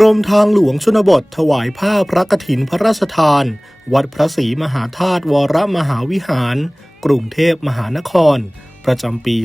กรมทางหลวงชนบทถวายผ้าพระกฐินพระราชทาน วัดพระศรีมหาธาตุวรมหาวิหาร กรุงเทพมหานคร ประจำปี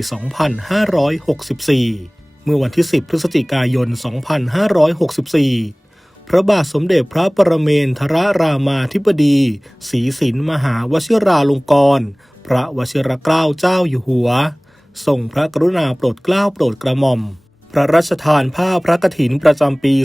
2564 เมื่อวันที่ 10 พฤศจิกายน 2564 พระบาทสมเด็จพระปรเมนทรรามาธิบดีศรีสินมหาวชิราลงกรณพระวชิรเกล้าเจ้าอยู่หัวทรงพระกรุณาโปรดเกล้าโปรดกระหม่อม พระราชทานผ้าพระกฐินประจำปี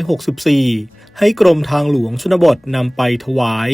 2564 ให้กรมทางหลวงชนบทนำไปถวาย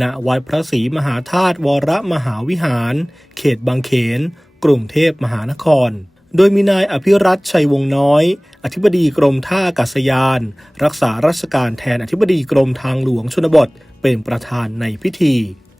ณ วัดพระศรีมหาธาตุวรมหาวิหาร เขตบางเขน กรุงเทพมหานคร โดยมีนายอภิรัตชัยวงศ์น้อย อธิบดีกรมท่าอากาศยาน รักษาราชการแทนอธิบดีกรมทางหลวงชนบท เป็นประธานในพิธี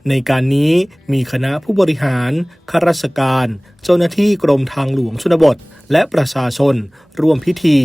ในการนี้มีคณะผู้บริหารข้าราชการ เจ้าหน้าที่กรมทางหลวงชนบท และประชาชน ร่วมพิธี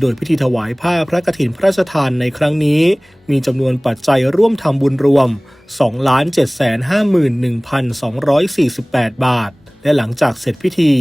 โดยพิธีถวายผ้าพระกฐินพระราชทานในครั้งนี้ มีจำนวนปัจจัยร่วมทำบุญรวม 2,751,248 บาท และหลังจากเสร็จพิธี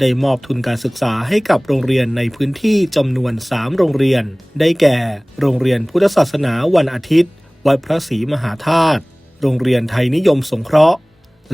ได้มอบทุนการศึกษาให้กับโรงเรียนในพื้นที่จำนวน 3 โรงเรียน ได้แก่ โรงเรียนพุทธศาสนาวันอาทิตย์ วัดพระศรีมหาธาตุ โรงเรียนไทยนิยมสงเคราะห์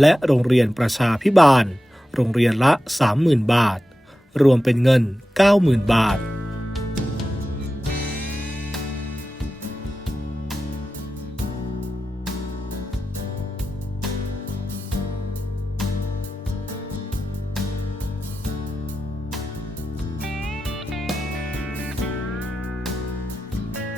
และโรงเรียนประชาพิบาล โรงเรียนละ 30,000 บาท รวมเป็นเงิน 90,000 บาท